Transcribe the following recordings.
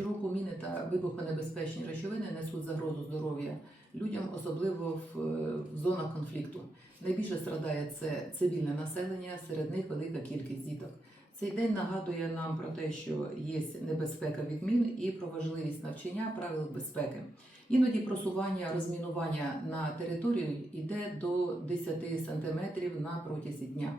Щороку міни та вибухонебезпечні речовини несуть загрозу здоров'я людям, особливо в, е, в зонах конфлікту. Найбільше страдає це цивільне населення, серед них велика кількість діток. Цей день нагадує нам про те, що є небезпека від мін і про важливість навчання правил безпеки. Іноді просування розмінування на територію йде до 10 сантиметрів на протязі дня.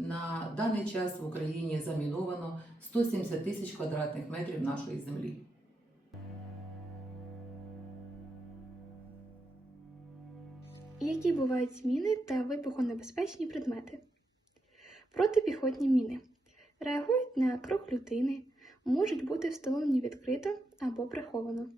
На даний час в Україні заміновано 170 тисяч квадратних метрів нашої землі. Які бувають міни та вибухонебезпечні предмети? Протипіхотні міни реагують на крок людини, можуть бути встановлені відкрито або приховано.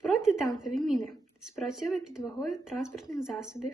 Протитанкові міни спрацьовують під вагою транспортних засобів.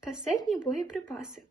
Касетні боєприпаси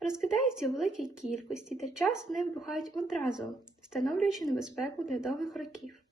розкидаються у великій кількості та часто не вибухають одразу, встановлюючи небезпеку для довгих років.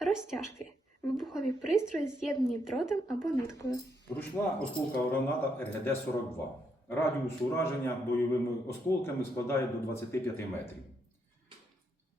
Розтяжки вибухові пристрої з'єднані дротом або ниткою. Ручна осколкова граната РГД-42. Радіус ураження бойовими осколками складає до 25 метрів.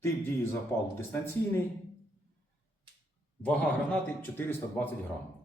Тип дії запал дистанційний. Вага гранати 420 грам.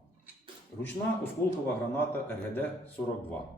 Ручна осколкова граната РГД-42.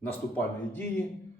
Наступальної дії.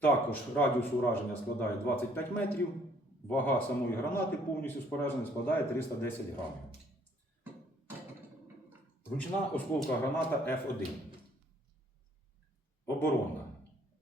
Також радіус ураження складає 25 метрів. Вага самої гранати повністю споряджена складає 310 грамів. Ручна осколка граната F1. Оборонна.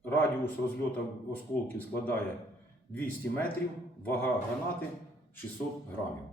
Радіус розльоту осколків складає 200 метрів, вага гранати 600 грамів.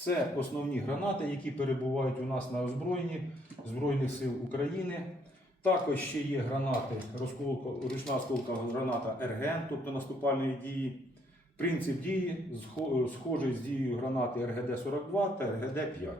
Це основні гранати, які перебувають у нас на озброєнні Збройних сил України. Також ще є гранати, розколка- ручна осколка граната РГН, тобто наступальної дії. Принцип дії схо- схожий з дією гранати РГД-42 та РГД-5.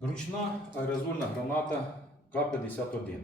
Ручна аерозольна граната К-51.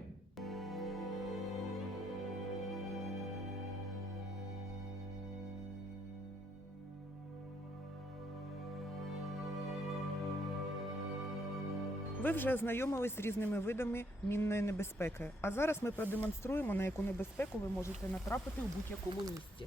Ви вже ознайомились з різними видами мінної небезпеки. А зараз ми продемонструємо, на яку небезпеку ви можете натрапити у будь-якому місті.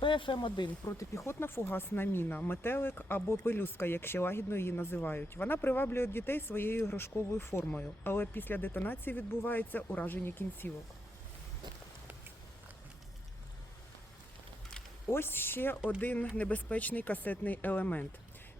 ПФМ-1 протипіхотна фугасна міна, метелик або пелюстка, як ще лагідно її називають. Вона приваблює дітей своєю іграшковою формою, але після детонації відбувається ураження кінцівок. Ось ще один небезпечний касетний елемент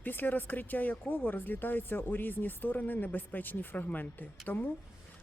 після розкриття якого розлітаються у різні сторони небезпечні фрагменти. Тому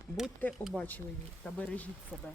будьте обачливі та бережіть себе.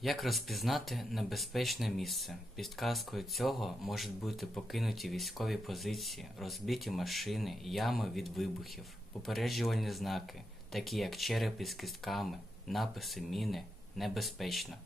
Як розпізнати небезпечне місце? Підказкою цього можуть бути покинуті військові позиції, розбиті машини, ями від вибухів, попереджувальні знаки, такі як черепи з кістками, написи міни, небезпечно,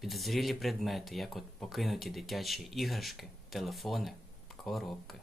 підозрілі предмети, як от покинуті дитячі іграшки, телефони, коробки.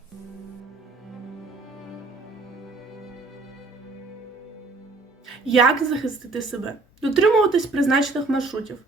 Як захистити себе? Дотримуватись призначених маршрутів,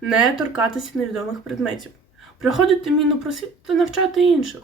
не торкатися невідомих предметів, проходити міну просвіт та навчати інших,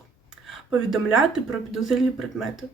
повідомляти про підозрілі предмети.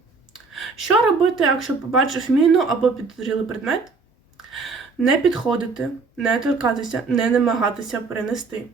Що робити, якщо побачив міну або підозрілий предмет? Не підходити, не торкатися, не намагатися перенести.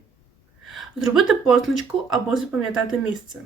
Зробити позначку або запам'ятати місце.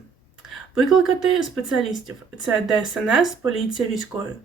Викликати спеціалістів це ДСНС, поліція, військові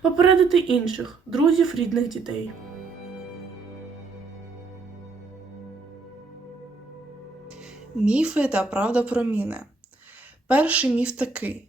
попередити інших, друзів, рідних дітей. Міфи та правда про міни. Перший міф такий: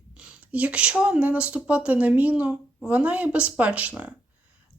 якщо не наступати на міну, вона є безпечною.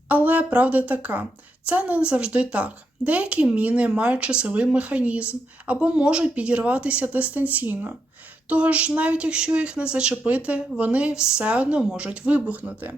Але правда така: це не завжди так. Деякі міни мають часовий механізм або можуть підірватися дистанційно. Тож, навіть якщо їх не зачепити, вони все одно можуть вибухнути.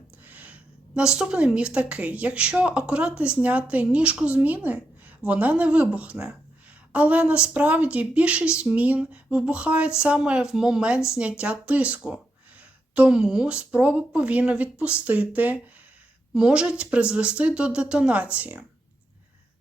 Наступний міф такий: якщо акуратно зняти ніжку з міни, вона не вибухне. Але насправді більшість мін вибухають саме в момент зняття тиску. Тому спробу повільно відпустити можуть призвести до детонації.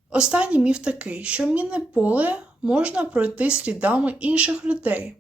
Останній міф такий, що мінне поле можна пройти слідами інших людей.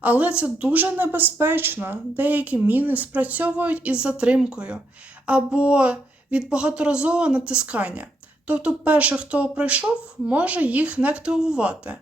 Але це дуже небезпечно. Деякі міни спрацьовують із затримкою або від багаторазового натискання. Тобто перший, хто пройшов, може їх не активувати,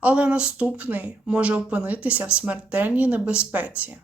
але наступний може опинитися в смертельній небезпеці.